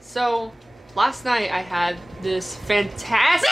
So, last night I had this fantastic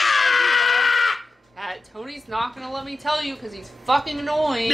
that Tony's not gonna let me tell you because he's fucking annoying.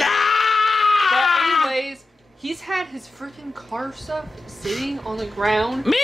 But anyways, he's had his freaking car stuff sitting on the ground. Mealy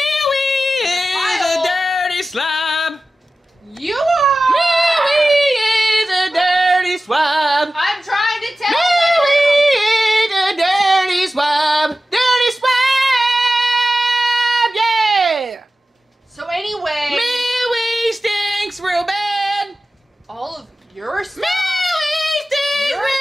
in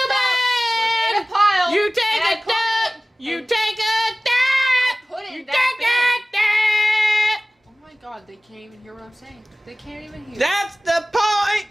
bad. a pile. You take a duck. You take a duck. put it You take a duck. Oh my god, they can't even hear what I'm saying. They can't even hear. That's the point.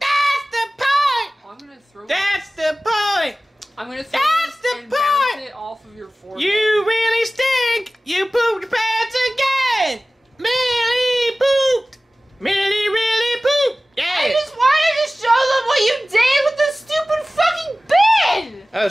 That's the point. I'm gonna throw. That's the point. I'm gonna throw That's this the and point. bounce it off of your forehead. You really stink. You pooped your pants again. Millie pooped. Millie really pooped. I Yeah. just wanted to show them what you did with the stupid fucking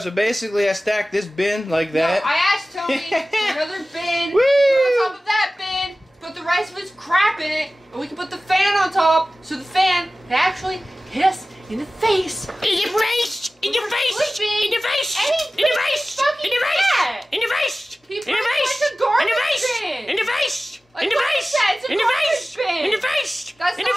bin. Oh, so basically I stacked this bin like that. No, I asked Tony for another bin. Woo! Put on top of that bin, put the rest of his crap in it, and we can put the fan on top, so the fan can actually hit us in the face. in your face. In your face. Sleeping. In your face. And he's In your pretty face. fucking In your face. fat. In your face. He In put your it face. like a garbage In your face. bin. In your face. Like In your what I face. said, it's a In your garbage face. bin. In your face. That's In not your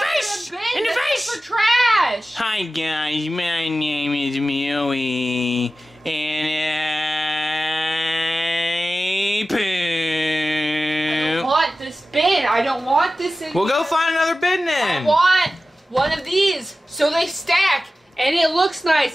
even face. a bin. In your That's face. for trash. Hi guys, my name is Millie, and I I don't poop. want this bin. I don't want this in We'll go here. find another bin I then. want one of these so they stack and it looks nice. Blah, And blah, it blah, has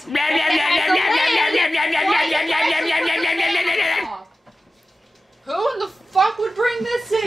blah, a blah, lid. blah, blah, blah, blah, Why blah, you blah, guys blah, are blah, putting blah, the blah, blah, lid blah, off? Who in the fuck would bring this in?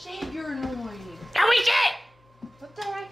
Shit, you're annoying. That was it. What the heck?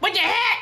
What the heck?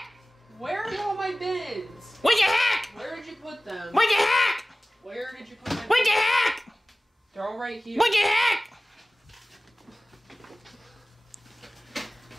Where are all my bins? What the heck? Where did you put them? What the heck? Where did you put my What the heck? They're all right here. What the heck?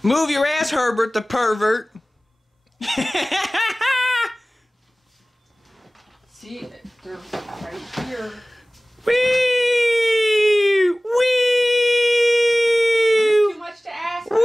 Move your ass, Herbert the pervert. See, they're right here. Wee! Wee! Too much to ask. Wee!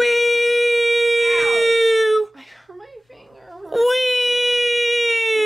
I hurt my finger. I Wee!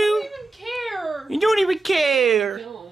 don't even care. You don't even care. Don't.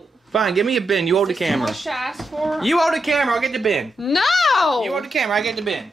Fine, give me a bin. You hold the camera. Too much to ask for? You hold the camera. I'll get the bin. No. You hold the camera. I get the bin.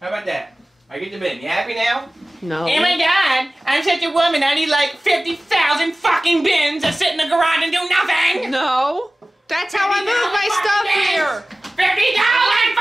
How about that? I get the bin. You happy now? No. Oh my god, I'm such a woman. I need like 50,000 fucking bins that sit in the garage and do nothing. No. That's how I move my stuff here. 50,000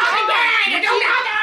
fucking bins that do nothing.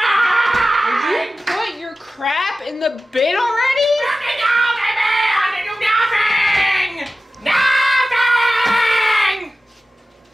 Did You put your crap in the bin already?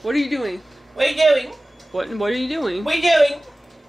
What are you doing? What are you doing? What What are you doing? What are you doing?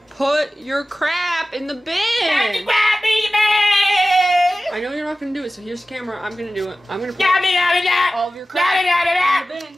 Put your crap in the bin. grab me the bin. I know you're not gonna do it, so here's the camera. I'm gonna do it. I'm gonna put all of your crap in the bin.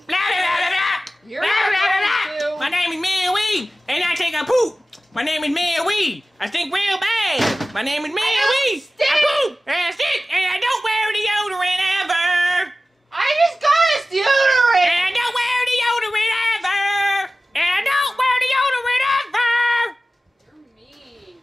You're not going to. My name is Mia Wee, and I take a poop. My name is Mia Wee. I stink real bad. My name is Mia don't Wee. I poop and I stink, and I don't wear deodorant ever. I just got us deodorant. And I don't wear deodorant ever. And I don't wear deodorant ever. You're mean.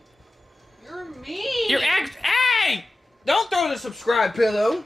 You're mean. Your ex. Hey! Don't throw the subscribe pillow.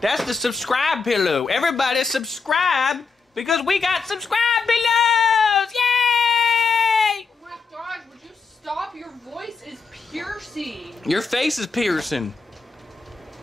That's the subscribe pillow. Everybody subscribe because we got subscribe pillows. Yay! Oh my gosh, would you stop? Your voice is piercing. Your face is piercing.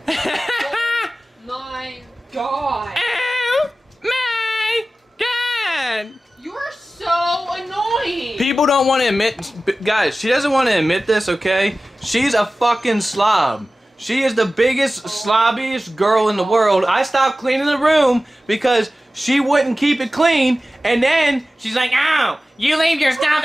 Oh my god. oh my god! You're so annoying. People don't want to admit, guys. She doesn't want to admit this. Okay, she's a fucking slob. She is the biggest, slobbiest girl in the world. I stopped cleaning the room because she wouldn't keep it clean. And then she's like, oh, you leave your stuff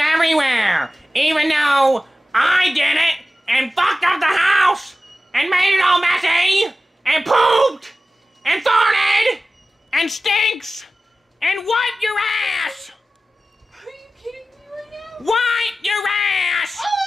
everywhere. Even though I did it and fucked up the house and made it all messy and pooped and farted and stinks and wiped your ass. Are you kidding me right now? Wipe your ass. Oh!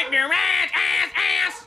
Wipe your ass, ass, ass!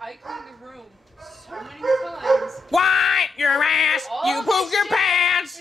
I cleaned the room so many times. Wipe your ass! All you poop your pants!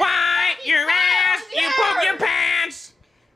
Wipe your ass! You poop your pants!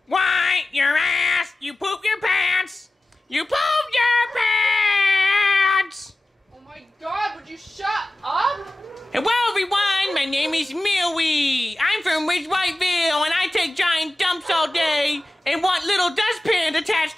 Wipe your ass! You poop your pants! You pooped your pants! Oh my god, would you shut up? Hello everyone, my name is Millie. I'm from Whiteville, and I take giant dumps all day and want little dustpans attached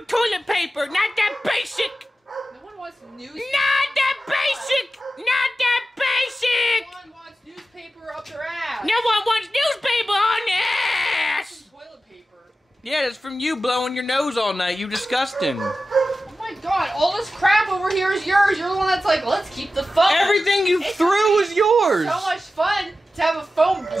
toilet paper, not that basic. No one wants news. Not that basic. Not that basic. No one wants newspaper up their ass. No one wants newspaper on their ass. Toilet paper. Yeah, that's from you blowing your nose all night. You disgusting. Oh my god, all this crap over here is yours. You're the one that's like, let's keep the phone. Everything you It's threw was yours. so much fun to have a phone. Look at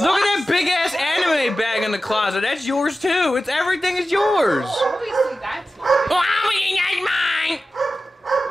that big ass anime bag in the closet. That's yours too. It's everything is yours. Oh, obviously, that's mine. Oh, I'm that's mine.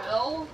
Well,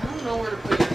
I don't know where to put your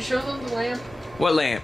you show them the lamp? What lamp?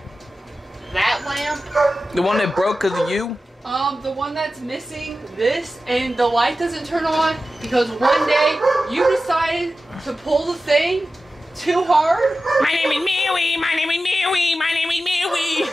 That lamp? The one that broke because of you? Um, the one that's missing this, and the light doesn't turn on because one day you decided to pull the thing too hard. My name is Mary, my name is Mary, my name is Mary.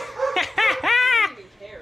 You don't even care.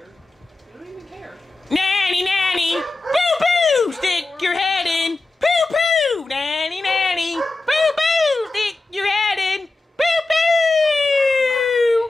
You don't even care. nanny, nanny, boo boo, stick your head in. Poo poo, nanny, nanny, boo boo, stick your head in. Boo boo.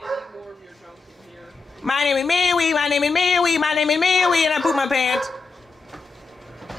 Any more of your junk in here. My name is Mary, my name is Mary, my name is Mary, and I poop my pants.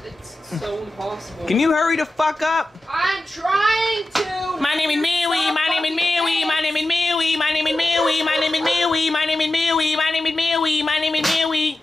It's so impossible. Can you hurry the fuck up? I'm trying to. My name is Mary, my name is Mary, my name is Mary, my name is Mary, my name is Mary, my name is Mary, my name is Mary, my name is Mary.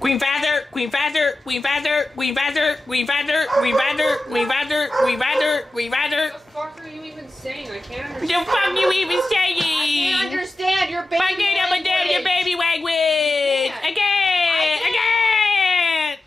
Queen faster, queen faster, queen faster, queen faster, queen faster, queen faster, queen faster, queen faster, queen faster. What the fuck are you even saying? I can't The understand. fuck you even I can't saying? understand your baby. Back it up and down your baby language. can't. Again, I again.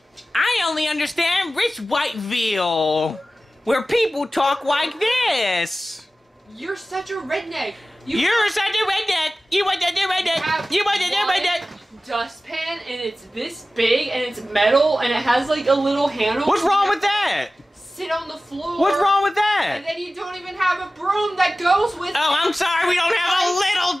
I only understand Rich Whiteville, where people talk like this. You're such a redneck. You You're such a redneck. You want to do redneck. You want to do redneck. dustpan and it's this big and it's metal and it has like a little handle. What's wrong with that? Sit on the floor. What's wrong with that? And then you don't even have a broom that goes with. Oh, I'm sorry. We don't have a little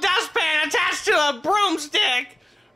dustpan attached to a broomstick.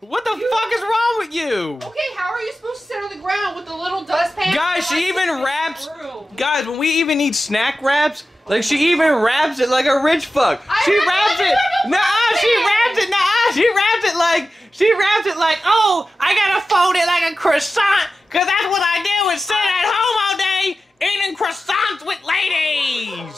What the fuck is wrong with you? Okay, how are you supposed to sit on the ground with the little dustpan? Guys, she even wraps. Guys, when we even eat snack wraps, like she even wraps it like a rich fuck. I She wraps it Nah, she wraps it. Nah, she wraps it like she wraps it like oh, I gotta fold it like a croissant, cause that's what I do is sit at home all day eating croissants with ladies.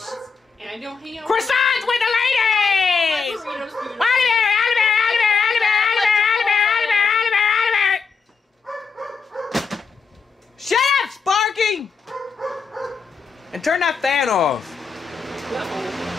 And I don't hang out. Croissants with the ladies. Burritos,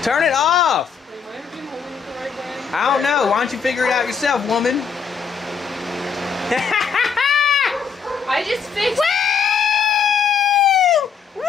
Turn it off. It? I don't know. Why don't you figure it out yourself, woman? I just fixed. Woo! Woo!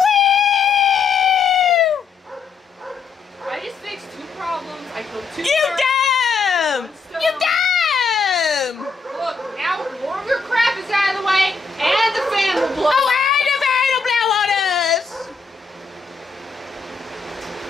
I just fixed two problems. I killed two. You birds. dumb! You dumb! Look, now more of your crap is out of the way, and the fan will blow. Oh, up. and the fan will blow on us!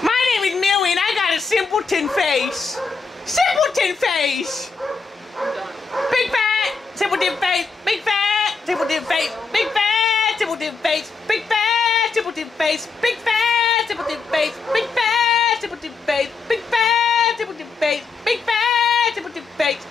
My name is Millie, and I got a simpleton face. Simpleton face! Big fat, simpleton face, big fat, simpleton face, big fat, simpleton face, big fat, simpleton face, big fat, simpleton face, big fat, simpleton face, big fat, simpleton face, big fat, simpleton face,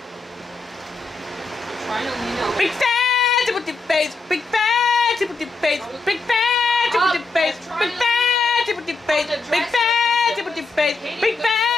big fat, simpleton face, big fat, simpleton face, big fat, simpleton face, big fat, simpleton face, big fat, simpleton face, big fat,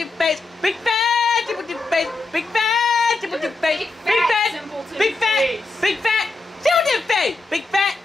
simpleton face, big fat, simpleton face, big fat, face, big fat, simpleton big fat, face. big fat, simpleton face, big fat,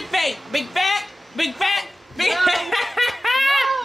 your face? Big fat? Big fat? Big fat?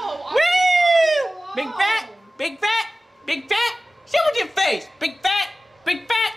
No, Woo! I'm Big alone. fat? Big fat? Big fat? Show with your face. Big fat? Big fat?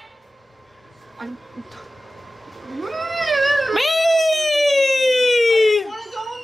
I'm-!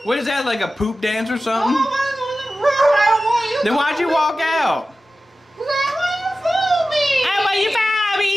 What is that, like a poop dance or something? Oh, Then why'd you walk out? Why you fool me? I bought you fool me.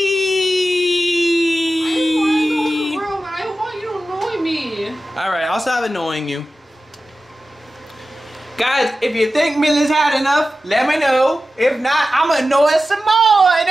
Why? Why I want you, Bobby! Alright, I'll stop annoying you. Guys, if you think Millie's had enough, let me know. If not, I'm gonna annoy some more. And